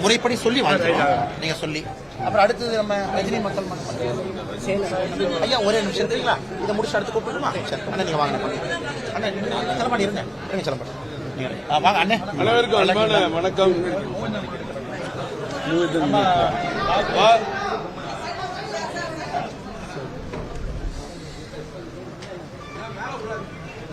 முறைப்படி சொல்லி வாங்கிக்கலாம். நீங்க சொல்லி. அப்புறம் அடுத்தது நம்ம ரஜினி மக்கள் மன்றம். ஐயா ஒரே நிமிஷம் இருக்கீங்களா இதை முடிச்சு அடுத்து கூப்பிட்டுமா சரி அண்ணா நீங்க வாங்க அண்ணா சிலம்பாடி இருங்க இருங்க. ஆ, வாங்க அண்ணே. அனைவருக்கும் வணக்கம்.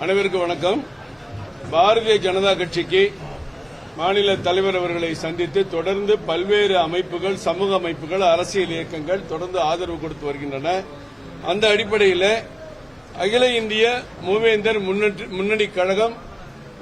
அனைவருக்கும் வணக்கம். பாரதிய ஜனதா கட்சிக்கு மாநில தலைவர் அவர்களை சந்தித்து தொடர்ந்து பல்வேறு அமைப்புகள் சமூக அமைப்புகள் அரசியல் இயக்கங்கள் தொடர்ந்து ஆதரவு கொடுத்து வருகின்றன. அந்த அடிப்படையில் அகில இந்திய மூவேந்தர் முன்னணி கழகம்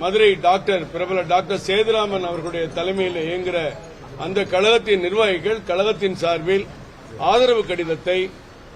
மதுரை டாக்டர் பிரபல டாக்டர் சேதுராமன் அவர்களுடைய தலைமையில் இயங்குகிற அந்த கழகத்தின் நிர்வாகிகள் கழகத்தின் சார்பில் ஆதரவு கடிதத்தை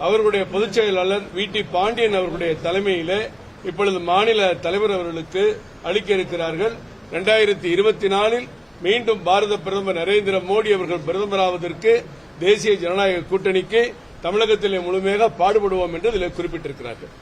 அவர்களுடைய பொதுச் செயலாளர் வி. டி. பாண்டியன் அவர்களுடைய தலைமையிலே இப்பொழுது மாநில தலைவர் அவர்களுக்கு அளிக்க இருக்கிறார்கள். இரண்டாயிரத்தி இருபத்தி நாலில் மீண்டும் பாரத பிரதமர் நரேந்திர மோடி அவர்கள் பிரதமராவதற்கு தேசிய ஜனநாயக கூட்டணிக்கு தமிழகத்திலே முழுமையாக பாடுபடுவோம் என்று இதில் குறிப்பிட்டிருக்கிறார்கள்.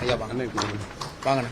ஐயா வாங்க.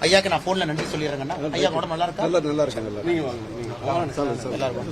ஐயாக்கு நான் போன்ல நன்றி சொல்லிடுறேங்கண்ணா. ஐயா உடம்பு நல்லா இருக்கா? நல்லா நல்லா இருக்கு நல்லா நீங்க வாங்க நீங்க வாங்க. எல்லாரும்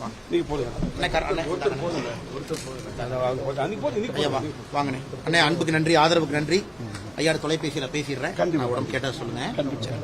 வாங்க. நீங்க போடுங்க. அண்ணே, கர- அண்ணே, அன்னைக்கு போது இன்னைக்கு ஐயா வா வாங்கண்ணே. அண்ணே அன்புக்கு நன்றி ஆதரவுக்கு நன்றி. ஐயா தொலைபேசியில பேசிடுறேன். உடம்பு கேட்டா சொல்லுங்க சரி.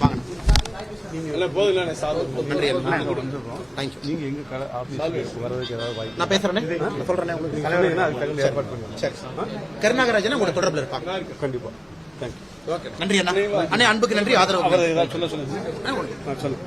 வாங்கண்ணே இல்ல போதும் இல்ல சாதம் நன்றி தேங்க்யூ நீங்க எங்க கடை ஆபீஸ் வர்றதுக்கு ஏதாவது வாய்ப்பு நான் பேசுறேனே நான் சொல்றேனே உங்களுக்கு சொன்னீங்கன்னா அதுக்கு தகுந்த ஏற்பாடு பண்ணுங்க. சரி. கருணாகராஜன் உங்களோட தொடர்புல இருப்பாங்க. கண்டிப்பா. தேங்க்யூ நன்றி அண்ணா. அண்ணே அன்புக்கு நன்றி. ஆதரவுக்கு அவர் நன்றி. ஏதாவது சொல்ல சொல்லுங்க. நான் சொல்லுங்க.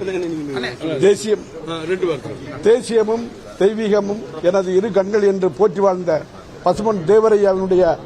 இல்ல, இல்ல, நீங்க- அண்ணே. நீங்க- தேசியம் ஆ, ரெண்டு வார்த்தை தேசியமும் தெய்வீகமும் எனது இரு கண்கள் என்று போற்றி வாழ்ந்த பசுமன் தேவரையாவினுடைய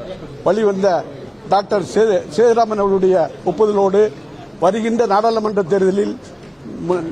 வழிவந்த டாக்டர் சே- சேதுராமன் அவர்களுடைய ஒப்புதலோடு வருகின்ற நாடாளுமன்ற தேர்தலில்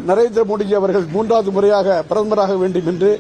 நரேந்திர மோடிஜி அவர்கள் மூன்றாவது முறையாக பிரதமராக வேண்டும் என்று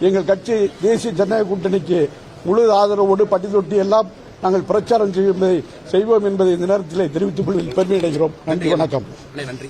எங்கள் கட்சி தேசிய ஜனநாயக கூட்டணிக்கு முழு ஆதரவோடு பட்டி தொட்டி எல்லாம் நாங்கள் பிரச்சாரம் செய்வதை செய்வோம் என்பதை இந்த நேரத்தில் தெரிவித்துக் கொள்வதில் பெருமை அடைகிறோம் நன்றி வணக்கம். அண்ணே நன்றி.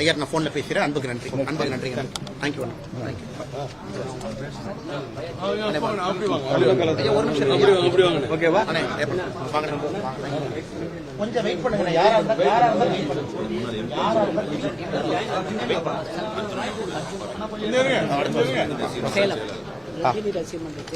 ஐயா நான் போன்ல பேசுறேன். அன்புக்கு நன்றி. அன்புக்கு நன்றி தேங்க்யூ ஒரு நிமிஷம் ஓகேவா. கொஞ்சம் வெயிட் பண்ணுங்க. யாரா இருந்தா யாரா இருந்தா வெயிட் பண்ணுங்க. யாரா இருந்தா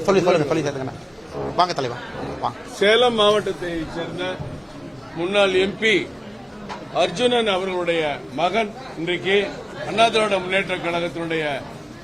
சொல்லி சொல்லுங்க சொல்லி சேர்த்துங்கண்ணா வாங்க தலைவா. வாங்க சேலம் மாவட்டத்தை சேர்ந்த முன்னாள் எம்பி அர்ஜுனன் அவர்களுடைய மகன் இன்றைக்கு அண்ணா திராவிட முன்னேற்ற கழகத்தினுடைய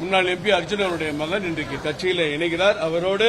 முன்னாள் எம்பி அர்ஜுனன் அவருடைய மகன் இன்றைக்கு கட்சியில் இணைகிறார். அவரோடு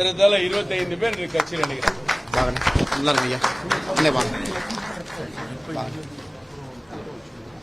ஏறத்தாழ 25 பேர் இன்றைக்கு கட்சியில் இணைகிறார்.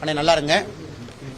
அண்ணே நல்லா இருங்க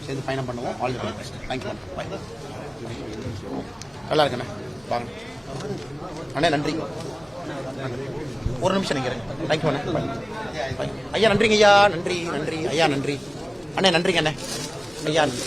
சேர்ந்து பயணம் பண்ணுவோம். ஆல் தி பெஸ்ட் தேங்க்யூ நல்லா இருக்குண்ணே வாங்க. அண்ணே நன்றி. ஒரு நிமிஷம் நினைக்கிறேன் தேங்க்யூ அண்ணே. ஐயா நன்றிங்க ஐயா. நன்றி நன்றி. ஐயா நன்றி. அண்ணே நன்றிங்க அண்ணே. ஐயா நன்றி.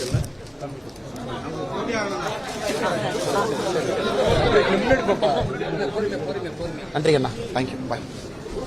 அண்ணா. தேங்க்யூ பாய்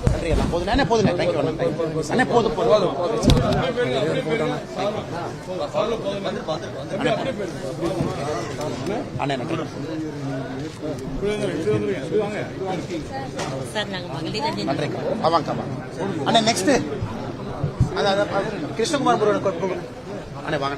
நன்றி அண்ணா போதும் அண்ணே. போதும் தேங்க்யூ அண்ணா அண்ணே போதும். போதும் அண்ணே நன்றி ஆமாங்க ஆமாங்க. அண்ணே நெக்ஸ்ட் கிருஷ்ணகுமார் முருகன் கோட் அண்ணே வாங்க.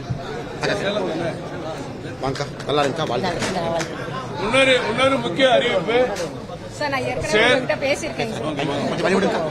வாங்கக்கா. நல்லா இருக்கா வாழ்க்கை இன்னொரு இன்னொரு முக்கிய அறிவிப்பு.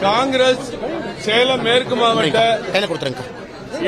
காங்கிரஸ் சேலம் மேற்கு மாவட்ட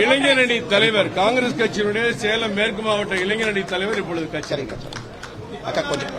இளைஞரணி தலைவர் காங்கிரஸ் கட்சியினுடைய சேலம் மேற்கு மாவட்ட இளைஞரணி தலைவர் இப்பொழுது கட்சி. அக்கா கொஞ்சம்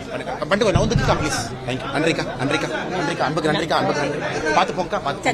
கொஞ்சம் நவுந்துக்கா ப்ளீஸ் தேங்க்யூ நன்றிக்கா நன்றிக்கா நன்றிக்கா அன்புக்கு நன்றிக்கா அன்புக்கு நன்றி. பார்த்து போங்கக்கா பார்த்து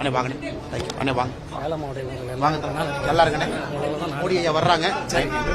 அண்ணே வாங்கண்ணே. தேங்க்யூ அண்ணே வாங்க. நல்லா இருக்கண்ணே. மோடி ஐயா வர்றாங்க.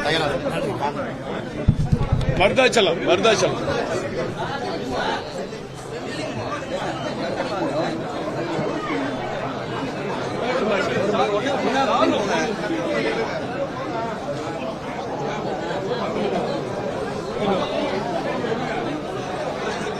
தயாரா இருக்கு.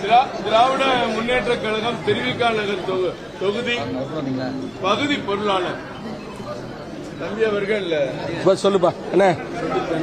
திராவிட முன்னேற்ற கழகம் திருவிக்கா நகர் தொகு- தொகுதி பகுதி பொருளாளர். தம்பி அவர்கள் சொல்லுப்பா. அண்ணே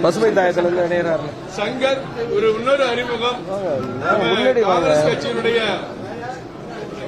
பசுமை தாயத்துல இருந்து இணையறாரு. சங்கர் ஒரு இன்னொரு அறிமுகம். காங்கிரஸ் கட்சியினுடைய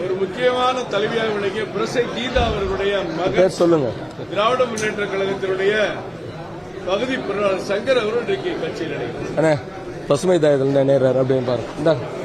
ஒரு முக்கியமான தலைவியாக விளங்கிய புரசை கீதா அவர்களுடைய மகன். சொல்லுங்க. திராவிட முன்னேற்ற கழகத்தினுடைய பகுதி பொருளாளர் சங்கர் அவரும் இன்றைக்கு கட்சியில் பசுமை தாயத்தில் நேர்றாரு அப்படின்னு பாரு இந்தா. போங்க.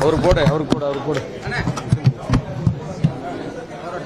அவரு போட அவரு கூட அவரு கூட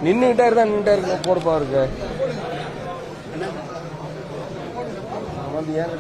நின்றுகிட்டே இருந்தா நின்றுட்டே இருக்கு போடுப்பா அவருக்கு. வந்து ஏன்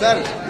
சார்